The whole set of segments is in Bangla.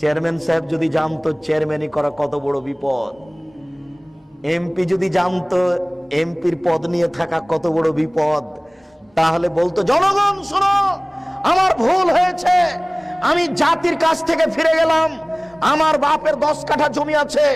চেয়ারম্যান সাহেব যদি জানতো চেয়ারম্যানই করা কত বড় বিপদ। এমপি যদি জানতো এমপির পদ নিয়ে থাকা কত বড় বিপদ, তাহলে বলতো, জনগণ, শোনো, আমার ভুল হয়েছে। আমি জাতির কাছ থেকে ফিরে গেলাম। আমার বাপের দশ কাঠা জমি আছে।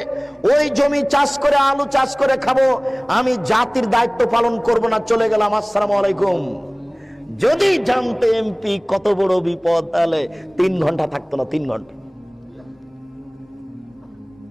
ওই জমি চাষ করে, আলু চাষ করে খাব। আমি জাতির দায়িত্ব পালন করব না, চলে গেলাম। আসসালামু আলাইকুম। যদি জানতো এমপি কত বড় বিপদ, তাহলে তিন ঘণ্টা থাকতো না, তিন ঘণ্টা।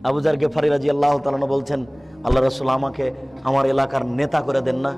আবুজার গেফারি রাজি আল্লাহ তালানো বলছেন, আল্লাহ রসুল আমাকে আমার এলাকার নেতা করে দেন না?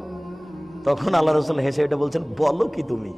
তখন আল্লাহ রসুল হেসে এটা বলছেন, বলো কি তুমি?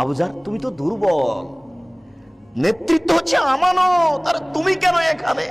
আবুজার তুমি তো দুর্বল। নেতৃত্ব হচ্ছে আমানো তার তুমি কেন এখানে?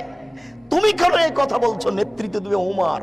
তুমি কেন এই কথা বলছো? নেতৃত্ব দিবে উমার।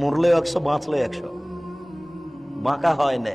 মরলে একশো, বাঁচলে একশো। বাঁকা হয় না।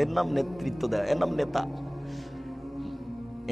এর নাম নেতৃত্ব দেয়, এর নাম নেতা।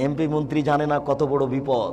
এমপি মন্ত্রী জানে না কত বড় বিপদ।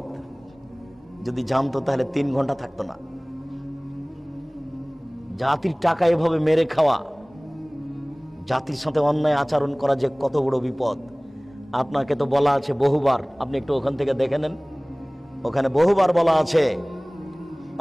যদি জানতো তাহলে তিন ঘণ্টা থাকতো না। জাতির টাকা এভাবে মেরে খাওয়া, জাতির সাথে অন্যায় আচরণ করা যে কত বড় বিপদ, আপনাকে তো বলা আছে বহুবার। আপনি একটু ওখান থেকে দেখে নেন। ওখানে বহুবার বলা আছে,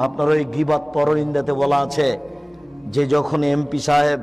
আপনার ওই গিবাদ পরনিন্দাতে বলা আছে যে যখন এমপি সাহেব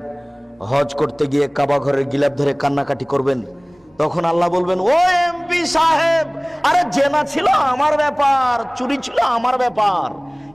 হজ করতে গিয়ে কাবা ঘরের গিলাপ ধরে কান্নাকাটি করবেন তখন আল্লাহ বলবেন, ও এমপি সাহেব, আরে জেনা ছিল আমার ব্যাপার, চুরি ছিল আমার ব্যাপার।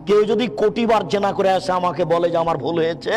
কেউ যদি কোটিবার জেনা করে আসে, আমাকে বলে যে আমার ভুল হয়েছে,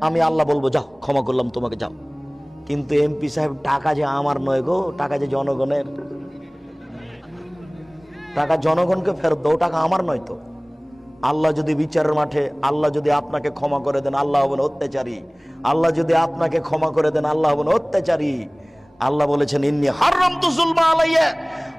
আমি আল্লাহ বলব, যাও, ক্ষমা করলাম তোমাকে, যাও। কিন্তু এমপি সাহেব, টাকা যে আমার নয় গো, টাকা যে জনগণের। টাকা জনগণকে ফেরত দাও, টাকা আমার নয় তো। আল্লাহ যদি বিচারের মাঠে, আল্লাহ যদি আপনাকে ক্ষমা করে দেন, আল্লাহ হবেন অত্যাচারী। আল্লাহ যদি আপনাকে ক্ষমা করে দেন, আল্লাহ হবেন অত্যাচারী। আল্লাহ বলেছেন, ইন্নি হারাম তো জুলমা আলাইয়া।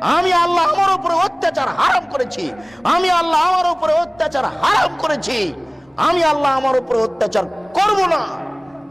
আমি আল্লাহ আমার উপরে অত্যাচার হারাম করেছি। আমি আল্লাহ আমার উপরে অত্যাচার হারাম করেছি। আমি আল্লাহ আমার উপরে অত্যাচার করব না।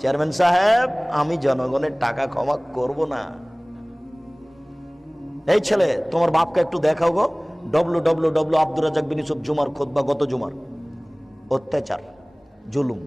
চেয়ারম্যান সাহেব, আমি জনগণের টাকা ক্ষমা করব না। এই ছেলে, তোমার বাপকে একটু দেখাও গো। W W W Abdur Razzak bin Yusuf জুমার খোদবা গত জুমার। অত্যাচার, জুলুম।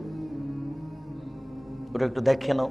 ওটা একটু দেখে নাও।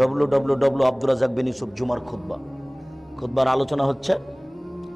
W W W Abdur Razzak bin Yusuf জুমার খুতবা খুতবার আলোচনা হচ্ছে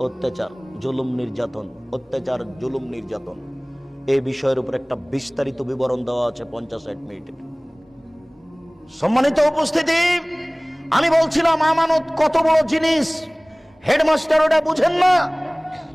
অত্যাচার, জুলুম নির্যাতন, অত্যাচার, জুলুম নির্যাতন। এই বিষয়ের উপর একটা বিস্তারিত বিবরণ দেওয়া আছে পঞ্চাশ ষাট মিনিটের সম্মানিত উপস্থিতি, আমি বলছিলাম, আমানত কত বড় জিনিস? হেডমাস্টার ওটা বুঝেন না।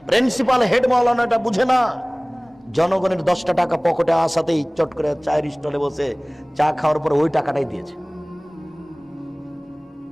প্রিন্সিপাল হেড এটা বুঝে না। জনগণের দশটা টাকা পকেটে আসাতেই চট করে চায়ের স্টলে বসে চা খাওয়ার পর ওই টাকাটাই দিয়েছে।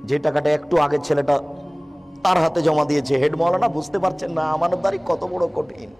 যে টাকাটা একটু আগে ছেলেটা তার হাতে জমা দিয়েছে। হেড মাওলানা বুঝতে পারছেন না, আমানতদারি কত বড় কঠিন।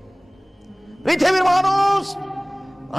পৃথিবীর মানুষ,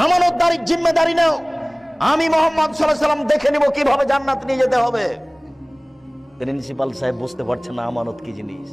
আমানতদারির জিম্মেদারি নাও। আমি মোহাম্মদ সাল্লাম দেখে নিব কীভাবে জান্নাত নিয়ে যেতে হবে। প্রিন্সিপাল সাহেব বুঝতে পারছেন না আমানত কি জিনিস।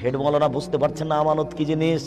হেড মৌলানা বুঝতে পারছেন না আমানত কি জিনিস।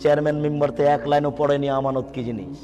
চেয়ারম্যান মেম্বারতে এক লাইনও পড়েনি আমানত কি জিনিস।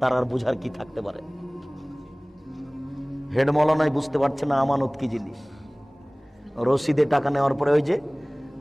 তার আর বুঝার কি থাকতে পারে? হেড মৌলানাই বুঝতে পারছে না আমানত কি জিনিস। রসিদে টাকা নেওয়ার পরে ওই যে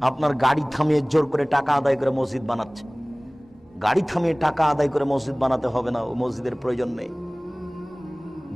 আপনার গাড়ি থামিয়ে জোর করে টাকা আদায় করে মসজিদ বানাচ্ছে। গাড়ি থামিয়ে টাকা আদায় করে মসজিদ বানাতে হবে না, ও মসজিদের প্রয়োজন নেই।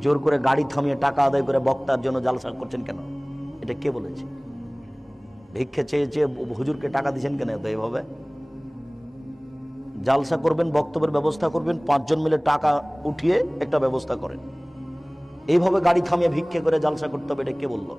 জোর করে গাড়ি থামিয়ে টাকা আদায় করে বক্তার জন্য জালসা করছেন কেন? এটা কে বলেছে? ভিক্ষে চেয়ে চেয়ে হুজুরকে টাকা দিচ্ছেন কেন এত এইভাবে জালসা করবেন, বক্তব্যের ব্যবস্থা করবেন, পাঁচজন মিলে টাকা উঠিয়ে একটা ব্যবস্থা করেন। এইভাবে গাড়ি থামিয়ে ভিক্ষে করে জালসা করতে হবে, এটা কে বলল?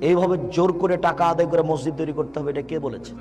এইভাবে জোর করে টাকা আদায় করে মসজিদ তৈরি করতে হবে, এটা কে বলেছে?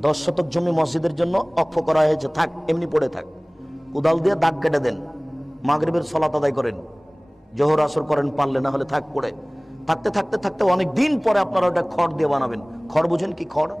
দশ শতক জমি মসজিদের জন্য অক্ষ করা হয়েছে, থাক, এমনি পড়ে থাক। কোদাল দিয়ে দাগ কেটে দেন, মাগরিবের সলাত আদায় করেন, জোহর আসর করেন, পারলে না হলে থাক পড়ে। থাকতে থাকতে থাকতে অনেক দিন পরে আপনারা ওটা খড় দিয়ে বানাবেন। খড় বুঝেন কি খড়?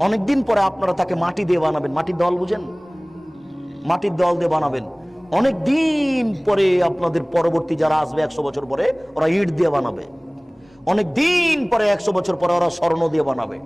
অনেক দিন পরে আপনারা তাকে মাটি দিয়ে বানাবেন। মাটির দল বুঝেন? মাটির দল দিয়ে বানাবেন। অনেক দিন পরে আপনাদের পরবর্তী যারা আসবে একশো বছর পরে, ওরা ইট দিয়ে বানাবে। অনেক দিন পরে একশো বছর পরে ওরা স্বর্ণ দিয়ে বানাবে।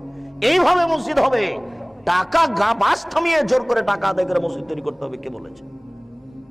এইভাবে মসজিদ হবে। টাকা গা, বাস থামিয়ে জোর করে টাকা আদায় করে মসজিদ তৈরি করতে হবে, কে বলেছে?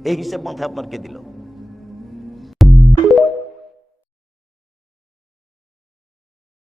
এই হিসেব মাথায় আপনার কে দিল?